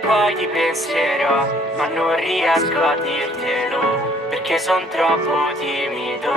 poi ti penserò, ma non riesco a dirtelo, perché son troppo timido.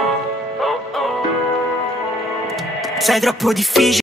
Oh oh. Sei troppo difficile